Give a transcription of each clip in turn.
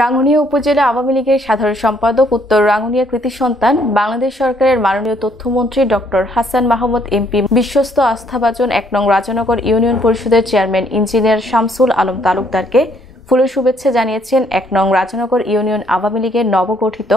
রাঙ্গুনিয়া উপজেলা আওয়ামী লীগের সাধারণ সম্পাদক উত্তর রাঙ্গুনিয়া কৃতি সন্তান, বাংলাদেশ সরকারের মাননীয় তথ্যমন্ত্রী ডক্টর হাসান মাহমুদ এমপি, বিশ্বস্ত আস্থাভাজন এক নং রাজনগর ইউনিয়ন পরিষদের চেয়ারম্যান ইঞ্জিনিয়ার শামসুল আলম তালুকদারকে ফুলের শুভেচ্ছা জানিয়েছেন এক নং রাজনগর ইউনিয়ন আওয়ামী লীগের নবগঠিত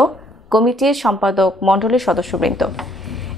কমিটির সম্পাদক মণ্ডলীর সদস্যবৃন্দ।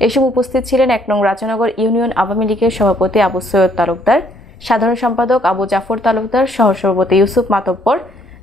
এসব উপস্থিত ছিলেন এক নং রাজনগর ইউনিয়ন আওয়ামী লীগের সভাপতি আবু সৈয়দ তালুকদার, সাধারণ সম্পাদক আবু জাফর তালুকদার, সহসভাপতি ইউসুফ মাতব্বর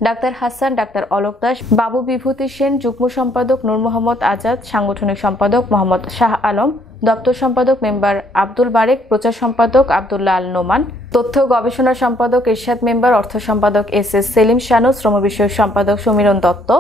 ডাক্তার হাসান, ডাক্তার অলোক দাস, বাবু বিভূতি সেন, যুগ্ম সম্পাদক নূর মোহাম্মদ আজাদ, সাংগঠনিক সম্পাদক মোহাম্মদ শাহ আলম, দপ্তর সম্পাদক মেম্বার আব্দুল বারেক, প্রচার সম্পাদক আবদুল্লাহ আল নোমান, তথ্য গবেষণা সম্পাদক এরশাদ মেম্বার, অর্থ সম্পাদক এস এস সেলিম শানু, শ্রম বিষয়ক সম্পাদক সমীরণ দত্ত,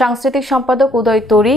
সাংস্কৃতিক সম্পাদক উদয় তরি,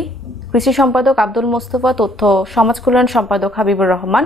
কৃষি সম্পাদক আব্দুল মোস্তফা, তথ্য সমাজ কল্যাণ সম্পাদক হাবিবুর রহমান,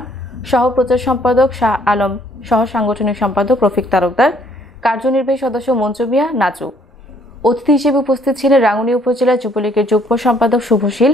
সহ প্রচার সম্পাদক শাহ আলম, সহ সাংগঠনিক সম্পাদক রফিক তালুকদার কার্যনির্বাহী সদস্য মঞ্জু মিয়া অতিথি হিসেবে উপস্থিত ছিলেন রাঙ্গুনি উপজেলা যুবলীগের যুগ্ম সম্পাদক শুভশীল,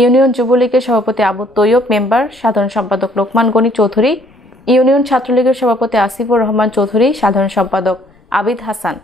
ইউনিয়ন যুবলীগের সভাপতি আবু তৈয়ব মেম্বার, সাধারণ সম্পাদক লোকমান গনি চৌধুরী, ইউনিয়ন ছাত্রলীগের সভাপতি আসিফুর রহমান চৌধুরী, সাধারণ সম্পাদক আবিদ হাসান।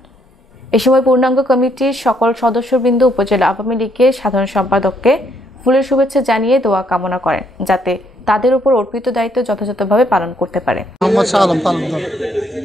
এ সময় পূর্ণাঙ্গ কমিটির সকল সদস্যবৃন্দ উপজেলা আওয়ামী লীগের সাধারণ সম্পাদককে ফুলের শুভেচ্ছা জানিয়ে দোয়া কামনা করেন, যাতে তাদের উপর অর্পিত দায়িত্ব যথাযথভাবে পালন করতে পারে। মোহাম্মদ শাহ আলম তালুকদার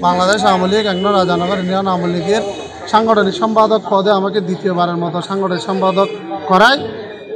বাংলাদেশ আওয়ামী লীগ এক রাজানগর ইউনিয়ন আওয়ামী লীগের সাংগঠনিক সম্পাদক পদে আমাকে দ্বিতীয়বারের মতো সাংগঠনিক সম্পাদক করায়।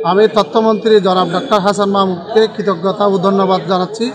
আমি তথ্যমন্ত্রী জনাব ডক্টর হাসান মাহমুদকে কৃতজ্ঞতা ও ধন্যবাদ জানাচ্ছি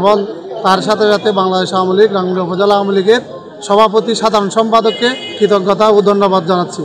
এবং তার সাথে সাথে বাংলাদেশ আওয়ামী লীগ রাঙ্গুলিয়া উপজেলা আওয়ামী লীগের সভাপতি, সাধারণ সম্পাদককে কৃতজ্ঞতা ও ধন্যবাদ জানাচ্ছি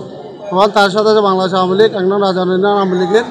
এবং তার সাথে সাথে বাংলাদেশ আওয়ামী লীগ এক রাজানগর ইউনিয়ন আওয়ামী লীগের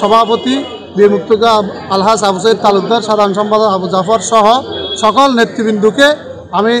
সভাপতি বীর মুক্তগা আলহাজ আবু সৈদ তালুকদার, সাধারণ সম্পাদক আবু জাফর সহ সকল নেতৃবৃন্দুকে আমি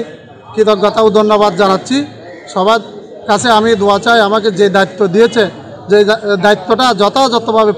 কৃতজ্ঞতা ও ধন্যবাদ জানাচ্ছি। সবার কাছে আমি দোয়া চাই, আমাকে যে দায়িত্ব দিয়েছে, যে দায়িত্বটা যথাযথভাবে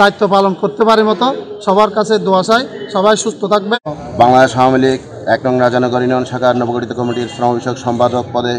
দায়িত্ব পালন করতে পারি মতো সবার কাছে দোয়া চাই, সবাই সুস্থ থাকবে। বাংলাদেশ আওয়ামী লীগ, এক নং রাজানগর ইউনিয়ন শাখার নবগঠিত কমিটির শ্রম বিষয়ক সম্পাদক পদে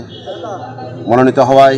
মনোনীত হওয়ায়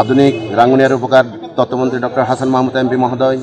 আধুনিক রাঙ্গুনিয়ার উপকার তত্ত্বমন্ত্রী ডক্টর হাসান মাহমুদ এমপি মহোদয়,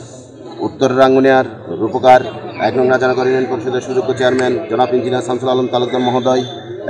উত্তর রাঙ্গুনিয়ার রূপকার এক নং রাজানগর ইউনিয়ন পরিষদের সুযোগ্য চেয়ারম্যান জনাব ইঞ্জিনিয়ার শামসুল আলম তালুকদার মহোদয়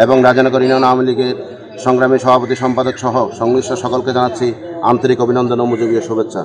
এবং রাজানগর ইউনিয়ন আওয়ামী লীগের সংগ্রামী সভাপতি, সম্পাদক সহ সংশ্লিষ্ট সকলকে জানাচ্ছি আন্তরিক অভিনন্দন ও মুজুবীয় শুভেচ্ছা।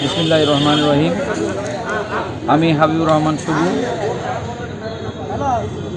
বিসমুল্লাহ রহমান রহিম। আমি হাবিবুর রহমান শুভু।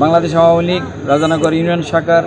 বাংলাদেশ আওয়ামী লীগ, রাজানগর ইউনিয়ন শাখার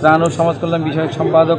ত্রাণ ও সমাজ কল্যাণ বিষয়ক সম্পাদক,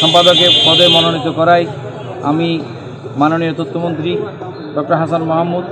সম্পাদকের পদে মনোনীত করায় আমি মাননীয় তথ্যমন্ত্রী ডক্টর হাসান মাহমুদ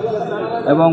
এবং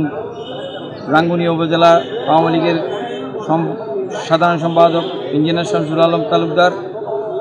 রাঙ্গুনি উপজেলা আওয়ামী লীগের সাধারণ সম্পাদক ইঞ্জিনিয়ার শামসুল আলম তালুকদার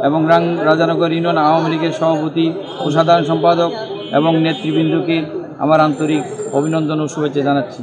এবং রাং রাজানগর ইউনিয়ন আওয়ামী লীগের সভাপতি ও সাধারণ সম্পাদক এবং নেতৃবৃন্দকে আমার আন্তরিক অভিনন্দন ও শুভেচ্ছা জানাচ্ছি।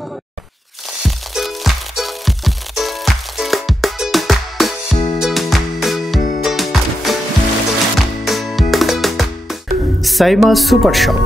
সাইমা সুপার শপ,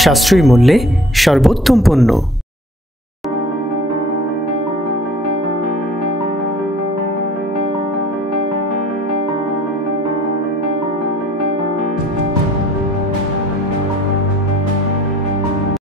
সাশ্রয়ী মূল্যে সর্বোত্তম পণ্য।